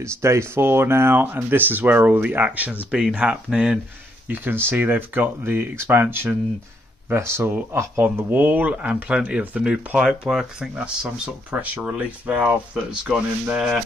It's day four now, and this is where all the action's been happening. You can see they've got the expansion vessel up on the wall and plenty of the new pipe work. I think that's some sort of pressure relief valve that has gone in there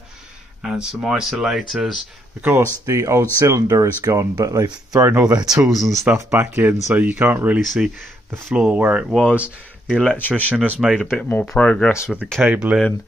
and some isolators. Of course, the old cylinder is gone, but they've thrown all their tools and stuff back in, so you can't really see the floor where it was. The electrician has made a bit more progress with the cabling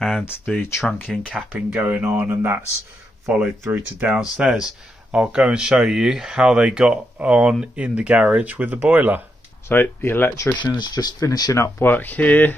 and the trunking capping going on, and that's followed through to downstairs. I'll go and show you how they got on in the garage with the boiler. So the electrician's just finishing up work here.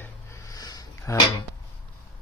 Um,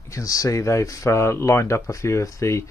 you can see they've uh, lined up a few of the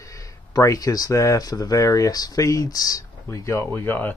breakers there for the various feeds. We got we got a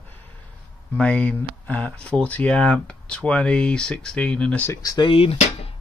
main at 40 amp, 20, 16, and a 16,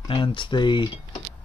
and the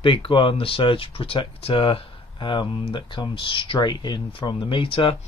big one, the surge protector um, that comes straight in from the meter.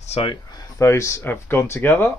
So those have gone together.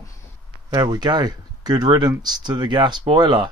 There we go. Good riddance to the gas boiler.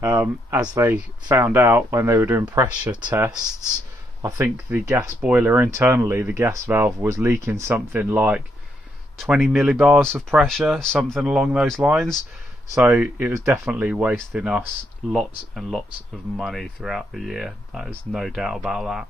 Um, as they found out when they were doing pressure tests, I think the gas boiler internally, the gas valve was leaking something like 20 millibars of pressure, something along those lines. So it was definitely wasting us lots and lots of money throughout the year. That is no doubt about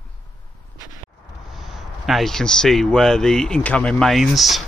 that. Now you can see where the incoming mains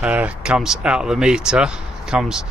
uh, comes out of the meter, comes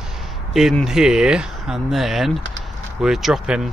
in here, and then we're dropping.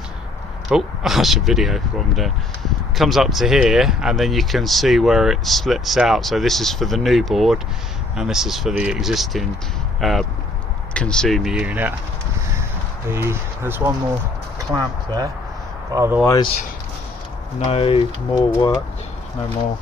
Oh, I should video what I'm doing. Comes up to here, and then you can see where it splits out. So this is for the new board, and this is for the existing uh, consumer unit. The, there's one more clamp there, but otherwise, no more work, no more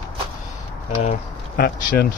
uh, action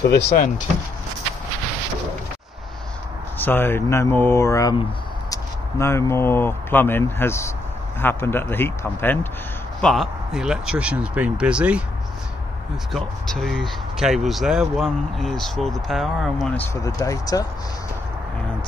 for this end. So no more, um, no more plumbing has happened at the heat pump end, but the electrician's been busy. We've got two cables there. One is for the power and one is for the data.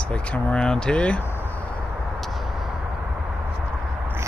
And they come around here,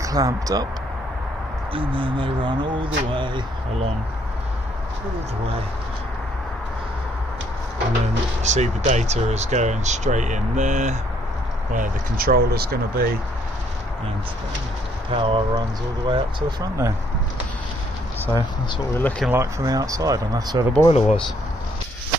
clamped up, and then they run all the way along, all the way. And then you see the data is going straight in there, where the controller's going to be, and power runs all the way up to the front there. So that's what we're looking like from the outside, and that's where the boiler was.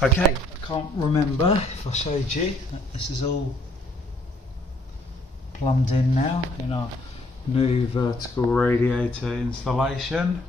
Okay, can't remember if I showed you that this is all plumbed in now in our new vertical radiator installation.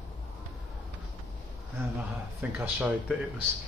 And I think I showed that it was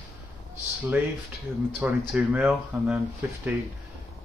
sleeved in the 22 mil and then 50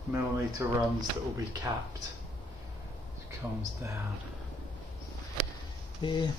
millimeter runs that will be capped. It comes down here.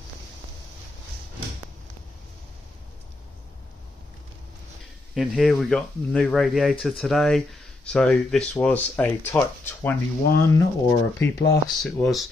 In here we got new radiator today. So this was a Type 21 or a P plus. It was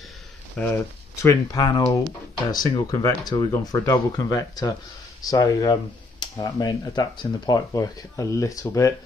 a twin panel, uh, single convector. We've gone for a double convector. So um, that meant adapting the pipework a little bit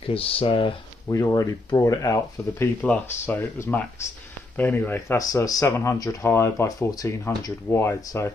because uh, we'd already brought it out for the P plus, so it was max. But anyway, that's a 700 high by 1400 wide. So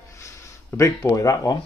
a big boy that one.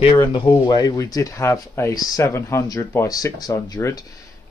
Here in the hallway we did have a 700 by 600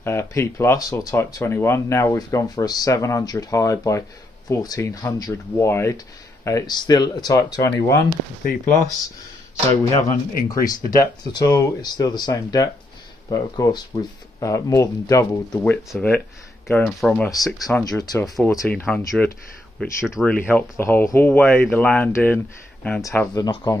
uh, P plus or type 21. Now we've gone for a 700 high by 1400 wide. Uh, it's still a type 21 P plus, so we haven't increased the depth at all. It's still the same depth, but of course we've uh, more than doubled the width of it, going from a 600 to a 1400, which should really help the whole hallway, the landing, and have the knock-on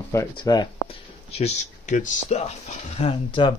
effect there is good stuff. And um,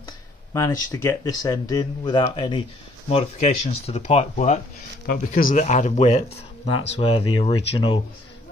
managed to get this end in without any modifications to the pipe work, but because of the added width, that's where the original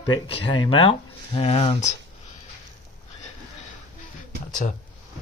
bit came out, and had to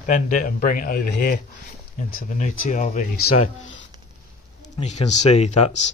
bend it and bring it over here into the new TRV. So you can see that's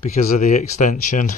because of the extension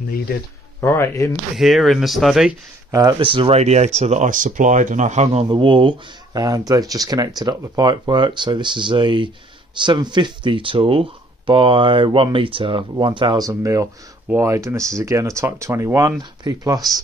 needed. All right, in here in the study, uh, this is a radiator that I supplied and I hung on the wall, and they've just connected up the pipework. So this is a 750 tool by one meter, 1000 mil wide, and this is again a Type 21 P plus,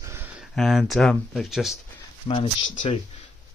and um, they've just managed to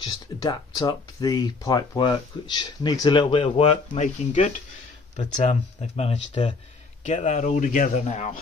just adapt up the pipe work, which needs a little bit of work making good, but um, they've managed to get that all together now.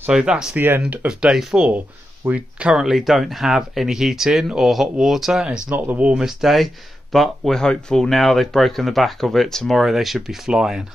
So that's the end of day four. We currently don't have any heating or hot water. It's not the warmest day, but we're hopeful now they've broken the back of it. Tomorrow they should be flying.